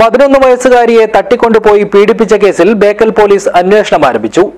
പതിനൊന്ന് വയസ്സുകാരിയെ തട്ടിക്കൊണ്ടുപോയി പീഡിപ്പിച്ച കേസിൽ ബേക്കൽ പോലീസ് അന്വേഷണം ആരംഭിച്ചു.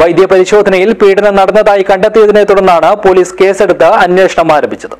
വൈദ്യപരിശോധനയിൽ പീഡനം നടന്നതായി കണ്ടെത്തിയതിനെ തുടർന്നാണ് പോലീസ് കേസെടുത്ത് അന്വേഷണം ആരംഭിച്ചത്.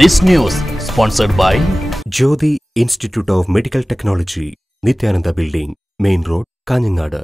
This news sponsored by Jyothi institute of medical technology Nithyananda building main road Kanhangad.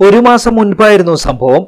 ഒരു മാസം മുൻപായിരുന്നു സംഭവം.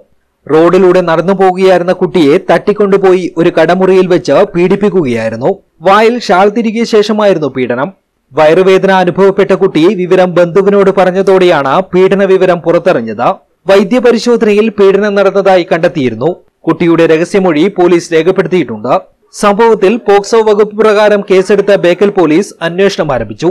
റോഡിലൂടെ നടന്നു പോകുകയായിരുന്ന കുട്ടിയെ തട്ടിക്കൊണ്ടുപോയി ഒരു കടമുറിയിൽ വെച്ച് പീഡിപ്പിക്കുകയായിരുന്നു. വായിൽ ഷാൾ തിരികിയ ശേഷമായിരുന്നു പീഡനം. വയറുവേദന അനുഭവപ്പെട്ട കുട്ടി വിവരം ബന്ധുവിനോട് പറഞ്ഞതോടെയാണ് പീഡന വിവരം പുറത്തറിഞ്ഞത്. വൈദ്യപരിശോധനയിൽ പീഡനം നടന്നതായി കണ്ടെത്തിയിരുന്നു. കുട്ടിയുടെ രഹസ്യമൊഴി പോലീസ് രേഖപ്പെടുത്തിയിട്ടുണ്ട്. സംഭവത്തിൽ പോക്സോ വകുപ്പ് പ്രകാരം കേസെടുത്ത ബേക്കൽ പോലീസ് അന്വേഷണം ആരംഭിച്ചു.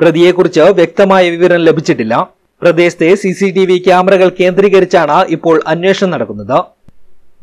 പ്രതിയെക്കുറിച്ച് വ്യക്തമായ വിവരം ലഭിച്ചിട്ടില്ല. പ്രദേശത്തെ സി സി ടി വി ക്യാമറകൾ കേന്ദ്രീകരിച്ചാണ് ഇപ്പോൾ അന്വേഷണം നടക്കുന്നത്.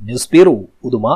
News bureau Uduma.